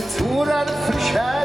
sitt hårade förkär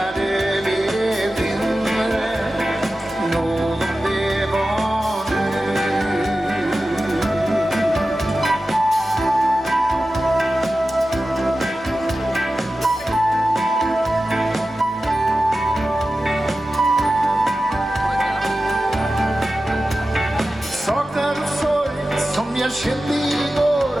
jag kände igår.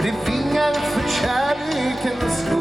Blev vingar för kärlekens skull